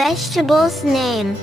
Vegetables name.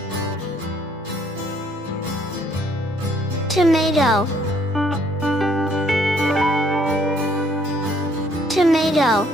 Tomato. Tomato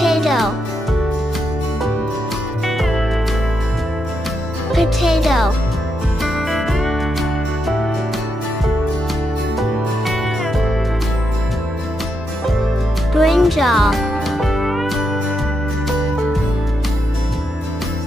Potato. Potato. Brinjal.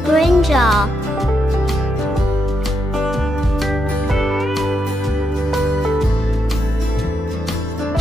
Brinjal.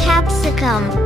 Capsicum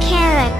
Carrot.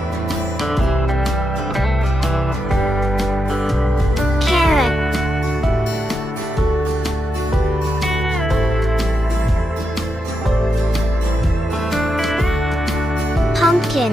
Pumpkin.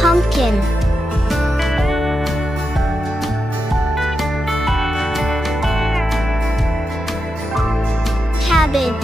Pumpkin Cabbage.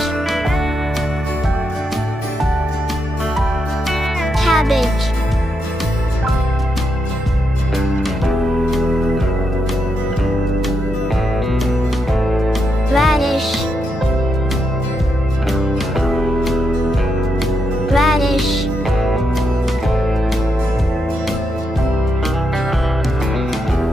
Cabbage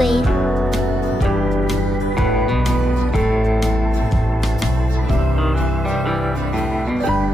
Broccoli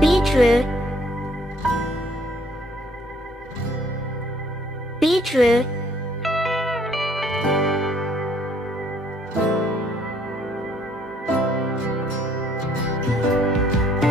Beetroot Beetroot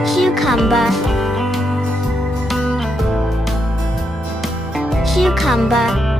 Cucumber. Cucumber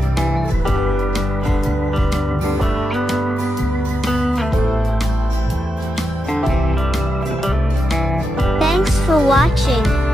for watching.